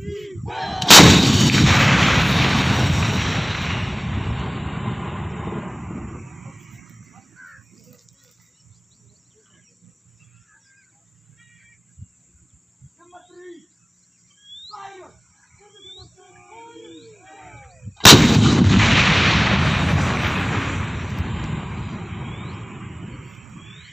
Number!